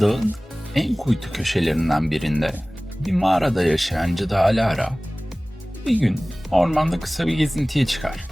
Dağın en kuytu köşelerinden birinde bir mağarada yaşayan cadı Alara bir gün ormanda kısa bir gezintiye çıkar.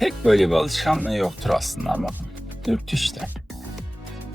Pek böyle bir alışkanlığı yoktur aslında ama dürtü işte.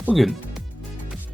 Bugün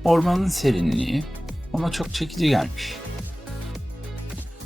ormanın serinliği ona çok çekici gelmiş.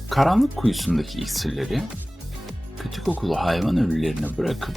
Karanlık kuyusundaki iksirleri kötü kokulu hayvan ölülerine bırakıp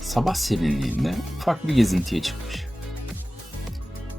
sabah serinliğinde ufak bir gezintiye çıkmış.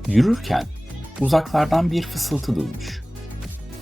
Yürürken uzaklardan bir fısıltı duymuş.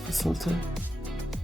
Fısıltı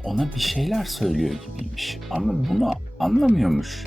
ona bir şeyler söylüyor gibiymiş ama bunu anlamıyormuş.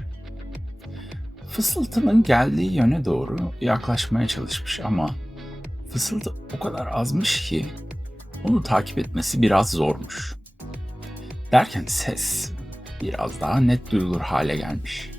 Fısıltının geldiği yöne doğru yaklaşmaya çalışmış ama fısıltı o kadar azmış ki onu takip etmesi biraz zormuş. Derken ses biraz daha net duyulur hale gelmiş.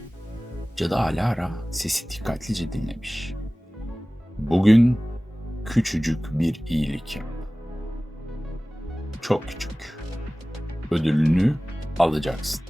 Cadı Alara sesi dikkatlice dinlemiş. Bugün küçücük bir iyilik. Çok küçük. Ödülünü alacaksın.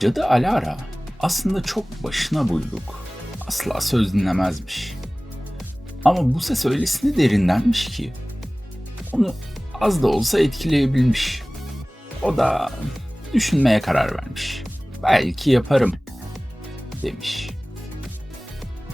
Cadı Alara aslında çok başına buyruk. Asla söz dinlemezmiş. Ama bu ses öylesine derindenmiş ki onu az da olsa etkileyebilmiş. O da düşünmeye karar vermiş. Belki yaparım demiş.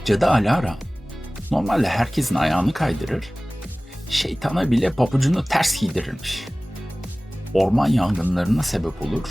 Cadı Alara normalde herkesin ayağını kaydırır, şeytana bile papucunu ters giydirirmiş. Orman yangınlarına sebep olur,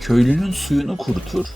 köylünün suyunu kurutur,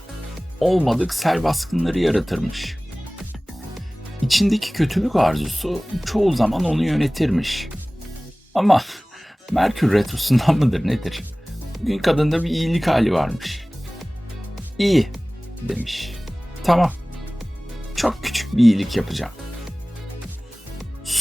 olmadık sel baskınları yaratırmış. İçindeki kötülük arzusu çoğu zaman onu yönetirmiş. Ama Merkür Retrosu'ndan mıdır nedir? Bugün kadında bir iyilik hali varmış. İyi demiş. Tamam. Çok küçük bir iyilik yapacağım.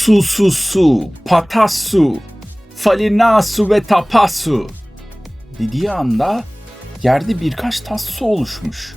Su su su, patasu, falinasu ve tapasu dediği anda yerde birkaç tas su oluşmuş.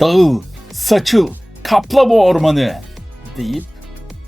Dağıl, saçıl, kapla bu ormanı deyip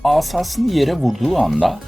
asasını yere vurduğu anda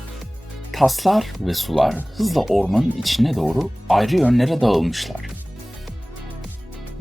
taslar ve sular hızla ormanın içine doğru ayrı yönlere dağılmışlar.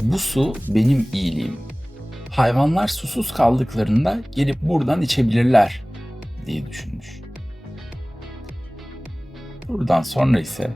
Bu su benim iyiliğim. Hayvanlar susuz kaldıklarında gelip buradan içebilirler diye düşünmüş. Buradan sonra ise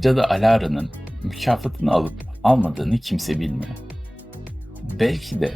Cadı Alara'nın mükafatını alıp almadığını kimse bilmiyor. Belki de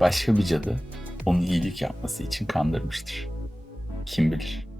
başka bir cadı onu iyilik yapması için kandırmıştır. Kim bilir?